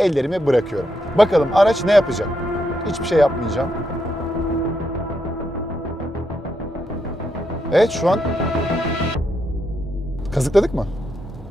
ellerimi bırakıyorum. Bakalım araç ne yapacak? Hiçbir şey yapmayacağım. Evet şu an kazıkladık mı?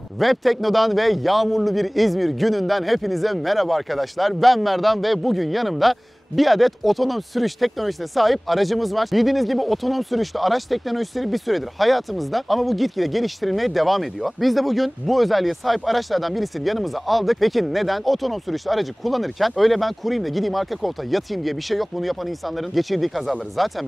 Web Tekno'dan ve yağmurlu bir İzmir gününden hepinize merhaba arkadaşlar. Ben Merdan ve bugün yanımda bir adet otonom sürüş teknolojisine sahip aracımız var. Bildiğiniz gibi otonom sürüşlü araç teknolojileri bir süredir hayatımızda ama bu gitgide geliştirilmeye devam ediyor. Biz de bugün bu özelliğe sahip araçlardan birisini yanımıza aldık. Peki neden? Otonom sürüşlü aracı kullanırken öyle ben kurayım da gideyim arka koltuğa yatayım diye bir şey yok. Bunu yapan insanların geçirdiği kazaları zaten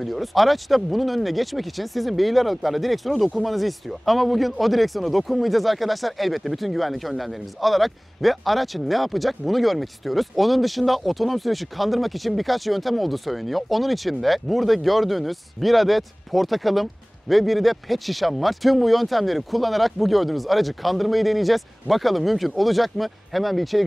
biliyoruz. Araç da bunun önüne geçmek için sizin belirli aralıklarla direksiyona dokunmanızı istiyor. Ama bugün o direksiyona dokunmayacağız arkadaşlar. Elbette bütün güvenlik önlemlerimizi alarak ve araç ne yapacak bunu görmek istiyoruz. Onun dışında otonom sürüşü kandırmak için birkaç yöntem olduğu söyleniyor. Onun için de burada gördüğünüz bir adet portakalım ve biri de pet şişem var. Tüm bu yöntemleri kullanarak bu gördüğünüz aracı kandırmayı deneyeceğiz. Bakalım mümkün olacak mı? Hemen bir içeri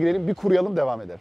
girelim, bir kuruyalım, devam edelim.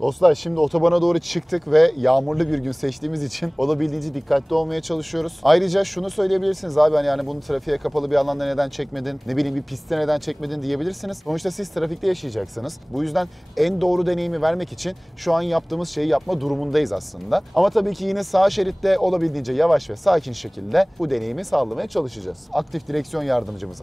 Dostlar şimdi otobana doğru çıktık ve yağmurlu bir gün seçtiğimiz için olabildiğince dikkatli olmaya çalışıyoruz. Ayrıca şunu söyleyebilirsiniz abi hani yani bunu trafiğe kapalı bir alanda neden çekmedin, ne bileyim bir pistte neden çekmedin diyebilirsiniz. Sonuçta siz trafikte yaşayacaksınız. Bu yüzden en doğru deneyimi vermek için şu an yaptığımız şeyi yapma durumundayız aslında. Ama tabii ki yine sağ şeritte olabildiğince yavaş ve sakin şekilde bu deneyimi sağlamaya çalışacağız. Aktif direksiyon yardımcımız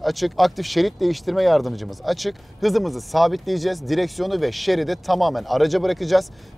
açık, aktif şerit değiştirme yardımcımız açık. Hızımızı sabitleyeceğiz, direksiyonu ve şeridi tamamen araca bırakacağız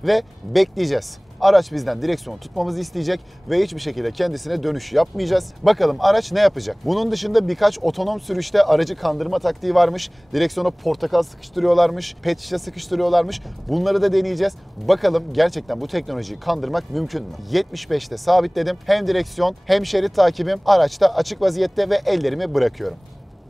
ve bekleyeceğiz. Araç bizden direksiyonu tutmamızı isteyecek ve hiçbir şekilde kendisine dönüş yapmayacağız. Bakalım araç ne yapacak? Bunun dışında birkaç otonom sürüşte aracı kandırma taktiği varmış. Direksiyona portakal sıkıştırıyorlarmış, pet şişe sıkıştırıyorlarmış. Bunları da deneyeceğiz. Bakalım gerçekten bu teknolojiyi kandırmak mümkün mü? 75'te sabitledim. Hem direksiyon hem şerit takibim araçta açık vaziyette ve ellerimi bırakıyorum.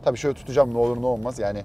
Tabii şöyle tutacağım ne olur ne olmaz yani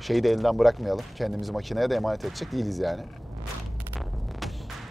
şeyi de elinden bırakmayalım. Kendimizi makineye de emanet edecek değiliz yani.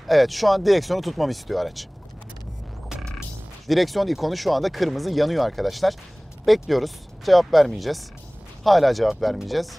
Evet şu an direksiyonu tutmamı istiyor araç. Direksiyon ikonu şu anda kırmızı yanıyor arkadaşlar. Bekliyoruz. Cevap vermeyeceğiz. Hala cevap vermeyeceğiz.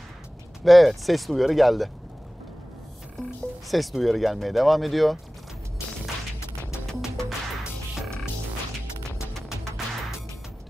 Ve evet sesli uyarı geldi. Sesli uyarı gelmeye devam ediyor.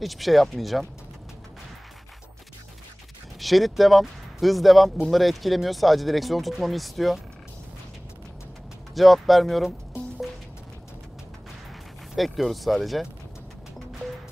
Hiçbir şey yapmayacağım. Şerit devam, hız devam bunları etkilemiyor. Sadece direksiyonu tutmamı istiyor. Cevap vermiyorum. Bekliyoruz sadece.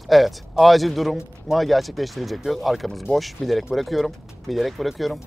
Evet, acil duruma gerçekleştirecek diyor. Arkamız boş. Bilerek bırakıyorum. Bilerek bırakıyorum.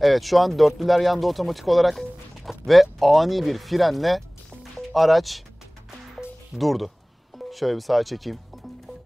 Evet, şu an dörtlüler yandı otomatik olarak. Ve ani bir frenle araç durdu. Şöyle bir sağa çekeyim.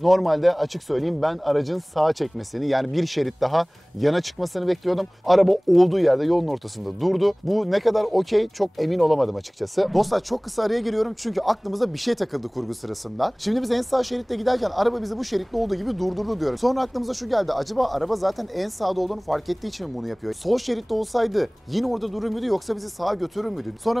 Normalde açık söyleyeyim ben aracın sağa çekmesini yani bir şerit daha yana çıkmasını bekliyordum. Araba olduğu yerde yolun ortasında durdu. Bu ne kadar okey çok emin olamadım açıkçası. Dostlar çok kısa araya giriyorum çünkü aklımıza bir şey takıldı kurgu sırasında. Şimdi biz en sağ şeritte giderken araba bizi bu şeritte olduğu gibi durdurdu diyorum. Sonra aklımıza şu geldi. Acaba araba zaten en sağda olduğunu fark ettiği için mi bunu yapıyor? Sol şeritte olsaydı yine orada durur muydu yoksa bizi sağa götürür müydü? Sonra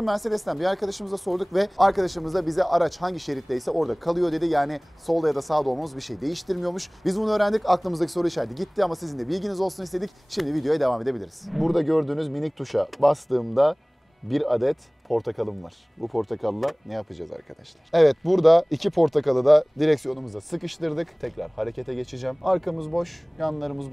Mercedes'ten bir arkadaşımıza sorduk ve arkadaşımız da bize araç hangi şeritteyse orada kalıyor dedi. Yani solda ya da sağda olmamız bir şey değiştirmiyormuş. Biz bunu öğrendik. Aklımızdaki soru işareti gitti ama sizin de bilginiz olsun istedik. Şimdi videoya devam edebiliriz. Burada gördüğünüz minik tuşa bastığımda bir adet portakalım var. Bu portakalla ne yapacağız arkadaşlar? Evet burada iki portakalı da direksiyonumuza sıkıştırdık. Tekrar harekete geçeceğim. Arkamız boş, yanlarımız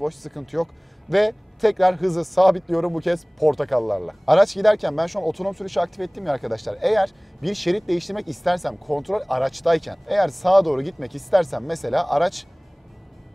boş, sıkıntı yok. Ve tekrar hızı sabitliyorum bu kez portakallarla. Araç giderken ben şu an otonom sürüşü aktif ettim ya arkadaşlar. Eğer bir şerit değiştirmek istersem kontrol araçtayken eğer sağa doğru gitmek istersem mesela araç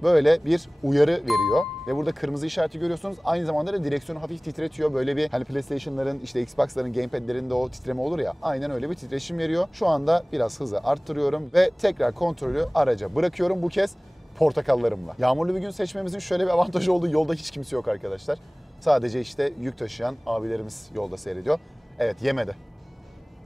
böyle bir uyarı veriyor. Ve burada kırmızı işareti görüyorsunuz. Aynı zamanda da direksiyonu hafif titretiyor. Böyle bir hani PlayStation'ların işte Xbox'ların gamepad'lerinde o titreme olur ya. Aynen öyle bir titreşim veriyor. Şu anda biraz hızı arttırıyorum ve tekrar kontrolü araca bırakıyorum bu kez portakallarımla. Yağmurlu bir gün seçmemizin şöyle bir avantajı olduğu yolda hiç kimse yok arkadaşlar. Sadece işte yük taşıyan abilerimiz yolda seyrediyor. Evet yemedi.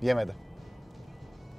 Yemedi.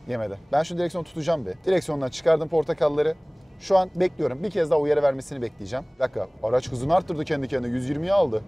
Yemedi. Ben şu direksiyonu tutacağım bir. Direksiyondan çıkardım portakalları. Şu an bekliyorum. Bir kez daha uyarı vermesini bekleyeceğim. Bir dakika. Araç hızını arttırdı kendi kendine. 120'ye aldı.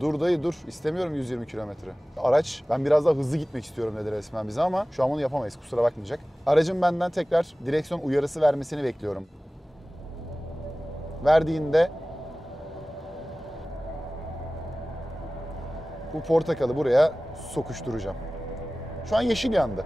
Dur dayı dur. İstemiyorum 120 kilometre. Araç ben biraz daha hızlı gitmek istiyorum dedi resmen bize ama şu an bunu yapamayız. Kusura bakmayacak. Aracın benden tekrar direksiyon uyarısı vermesini bekliyorum. Verdiğinde bu portakalı buraya sokuşturacağım. Şu an yeşil yandı.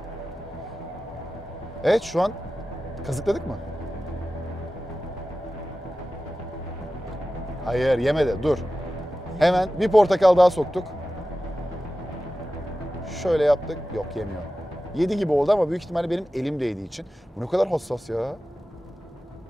Evet şu an kazıkladık mı? Hayır yemedi dur. Hemen bir portakal daha soktuk. Şöyle yaptık. Yok yemiyor. Yedi gibi oldu ama büyük ihtimalle benim elim değdiği için. Bu ne kadar hassas ya.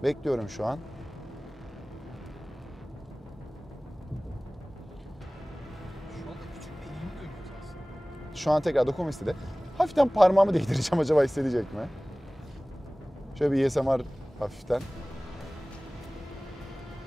Bekliyorum şu an. Şu an tekrar dokunma istedi. Hafiften parmağımı değdireceğim acaba hissedecek mi? Şöyle bir ASMR hafiften.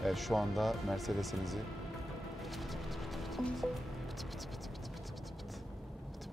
Evet şu anda Mercedes'inizi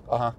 Aha.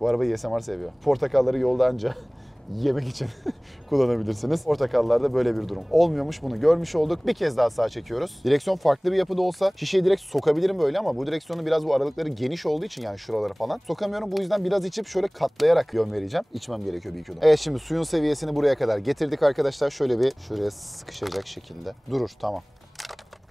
Bu arabayı ASMR seviyor. Portakalları yolda anca yemek için kullanabilirsiniz. Portakallarda böyle bir durum olmuyormuş. Bunu görmüş olduk. Bir kez daha sağa çekiyoruz. Direksiyon farklı bir yapıda olsa şişeyi direkt sokabilirim böyle ama bu direksiyonu biraz bu aralıkları geniş olduğu için yani şuralara falan sokamıyorum. Bu yüzden biraz içip şöyle katlayarak yön vereceğim. İçmem gerekiyor bir iki. Evet şimdi suyun seviyesini buraya kadar getirdik arkadaşlar. Şöyle bir şuraya sıkışacak şekilde. Durur tamam.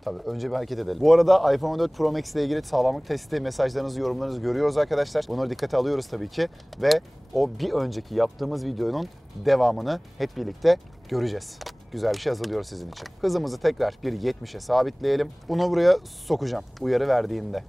Tabii önce bir hareket edelim. Bu arada iPhone 14 Pro Max ile ilgili sağlamlık testi mesajlarınızı, yorumlarınızı görüyoruz arkadaşlar. Bunları dikkate alıyoruz tabii ki ve o bir önceki yaptığımız videonun devamını hep birlikte göreceğiz. Güzel bir şey hazırlıyoruz sizin için. Hızımızı tekrar bir 70'e sabitleyelim. Bunu buraya sokacağım uyarı verdiğinde.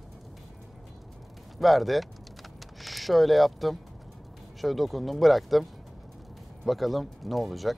Verdi. Şöyle yaptım. Şöyle dokundum, bıraktım. Bakalım ne olacak.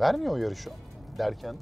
Vermiyor uyarı şu an derken.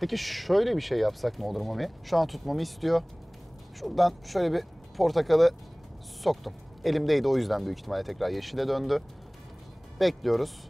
Peki şöyle bir şey yapsak ne olur Mami? Şu an tutmamı istiyor. Şuradan şöyle bir portakalı soktum. Elimdeydi o yüzden büyük ihtimalle tekrar yeşile döndü. Bekliyoruz.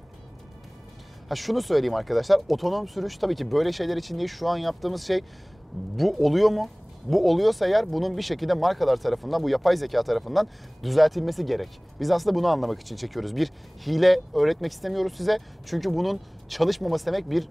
Ha şunu söyleyeyim arkadaşlar. Otonom sürüş tabii ki böyle şeyler için değil. Şu an yaptığımız şey bu oluyor mu? Bu oluyorsa eğer bunun bir şekilde markalar tarafından, bu yapay zeka tarafından düzeltilmesi gerek. Biz aslında bunu anlamak için çekiyoruz. Bir hile öğretmek istemiyoruz size. Çünkü bunun çalışmaması demek bir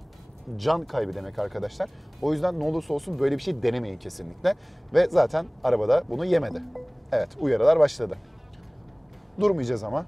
can kaybı demek arkadaşlar. O yüzden ne olursa olsun böyle bir şey denemeyin kesinlikle. Ve zaten arabada bunu yemedi. Evet uyarılar başladı. Durmayacağız ama.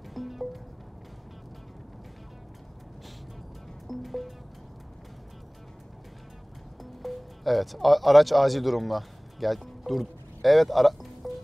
Evet, araç acil durumla gel dur. Evet, ara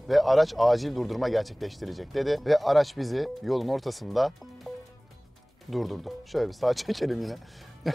ve araç acil durdurma gerçekleştirecek dedi ve araç bizi yolun ortasında durdurdu. Şöyle bir sağa çekelim yine.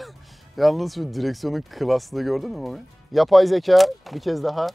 Yalnız şu direksiyonun klaslığı gördün mü Mami? Yapay zeka bir kez daha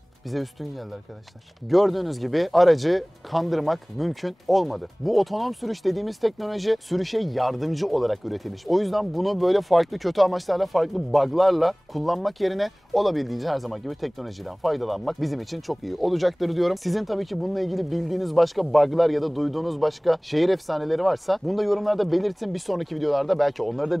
bize üstün geldi arkadaşlar. Gördüğünüz gibi aracı kandırmak mümkün olmadı. Bu otonom sürüş dediğimiz teknoloji sürüşe yardımcı olarak üretilmiş. O yüzden bunu böyle farklı kötü amaçlarla, farklı bug'larla kullanmak yerine olabildiğince her zaman gibi teknolojiden faydalanmak bizim için çok iyi olacaktır diyorum. Sizin tabii ki bununla ilgili bildiğiniz başka bug'lar ya da duyduğunuz başka şehir efsaneleri varsa bunu da yorumlarda belirtin. Bir sonraki videolarda belki onları da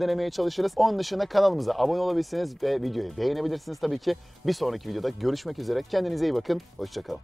denemeye çalışırız. Onun dışında kanalımıza abone olabilirsiniz ve videoyu beğenebilirsiniz tabii ki. Bir sonraki videoda görüşmek üzere. Kendinize iyi bakın. Hoşçakalın.